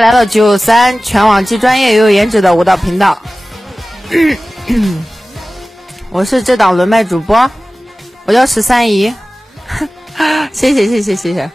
来到九三全网最专业又有颜值的舞蹈频道，我是这档轮麦主播，我叫十三姨，谢谢谢谢谢谢。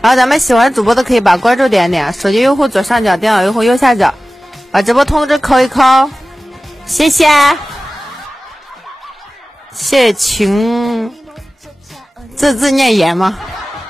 好，咱们喜欢主播的可以把关注点点，手机用户左上角，电脑用户右下角，把直播通知扣一扣，谢谢。谢晴，字字念言吗？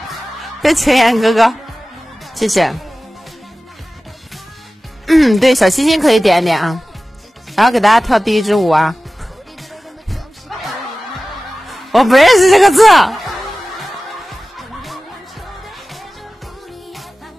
谢晴言哥哥。谢谢，嗯，对，小心心可以点一点啊，然后给大家跳第一支舞啊，我不认识这个字，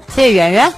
谢谢圆圆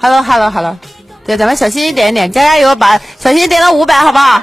，Hello Hello Hello，对，咱们小心心点一点，加加油，把小心心点到五百，好不好？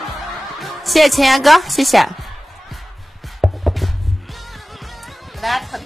谢谢青岩哥，谢谢，给大家跳。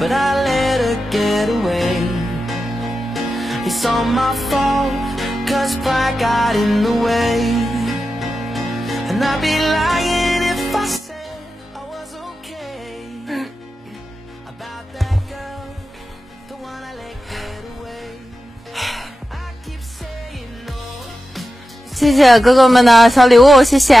谢谢哥哥们的小礼物，谢谢，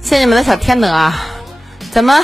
谢谢你们的小天能啊！怎么？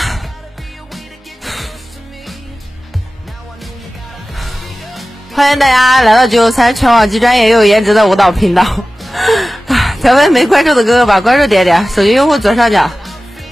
欢迎大家来到九三全网极专业又有颜值的舞蹈频道。咱们没关注的哥哥把关注点点，手机用户左上角，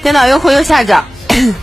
电脑用户右下角。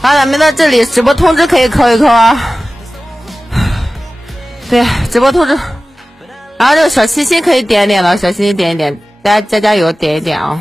好，咱们到这里直播通知可以扣一扣啊。对，直播通知。然后这个小心心可以点一点了，小心心点一点，大家加加油，点一点啊。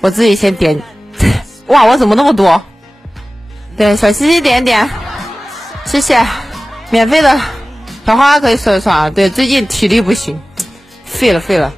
我自己先点。哇，我怎么那么多？对，小心心点点，谢谢，免费的小花可以刷一刷啊。对，最近体力不行，废了废了。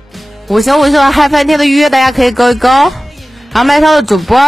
五行五星嗨翻天的预约，大家可以勾一勾。然后麦上的主播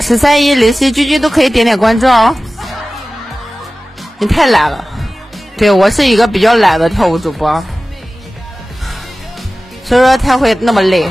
十三姨、林夕、君君都可以点点关注哦。你太懒了，对我是一个比较懒的跳舞主播，所以说才会那么累，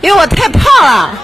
因为我太胖了。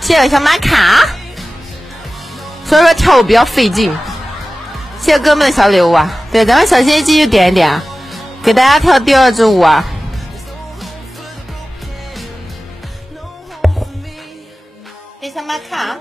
谢谢小马卡，所以说跳舞比较费劲。谢谢哥们的小礼物啊！对，咱们小心继续点一点，给大家跳第二支舞啊！谢谢小马卡。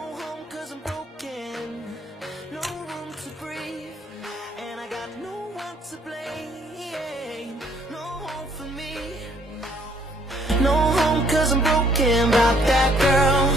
No home cause I'm broken about that girl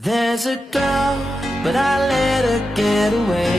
There's a girl, but I let her get away.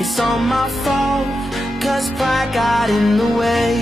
It's all my fault, cause pride got in the way.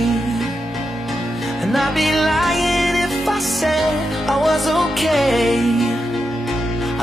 And I'd be lying if I said I was okay.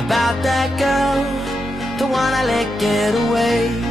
About that girl, the one I let get away.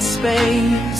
Space.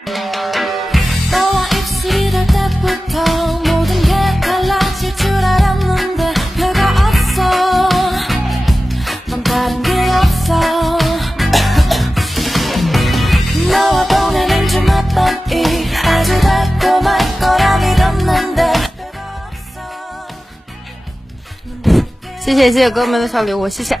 谢谢谢哥们的小礼物，谢谢。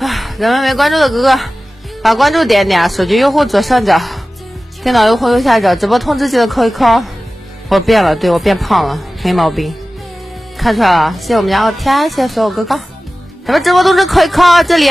啊，人们没关注的哥哥，把关注点点，手机用户左上角，电脑用户右下角，直播通知记得扣一扣。我变了，对我变胖了，没毛病，看出来了。谢谢我们家傲天，谢谢所有哥哥，咱们直播通知扣一扣，这里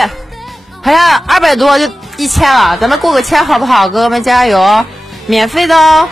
好像二百多就一千了，咱们过个千好不好？哥哥们加油，免费的哦。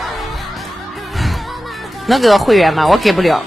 能给个会员吗？我给不了，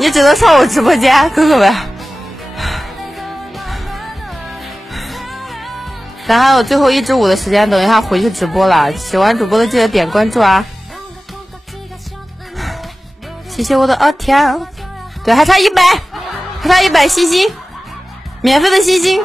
你只能上我直播间，哥哥们。咱还有最后一支舞的时间，等一下回去直播了。喜欢主播的记得点关注啊！谢谢我的傲天，对，还差一百，还差一百星星，免费的星星，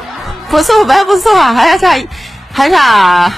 不送白不送啊！还差，还差，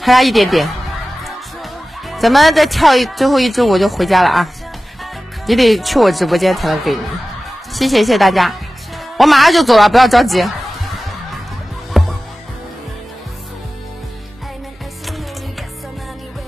还差一点点。咱们再跳一最后一支舞就回家了啊！你得去我直播间才能给你。谢谢谢谢大家，我马上就走了，不要着急。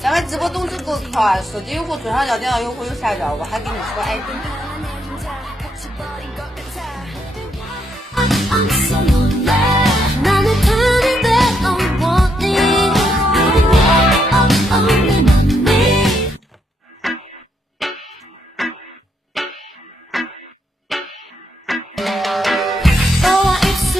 咱们直播都是够快，手机用户左上角，电脑用户右下角，我还给你说 ID。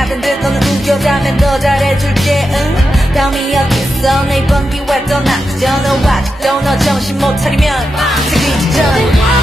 거야 근데 너는 우겨다면 더 잘해줄게 응? 다음이 어딨어 내번 기회 떠나 그저 너 아직도 너 정신 못 차리면 지기 전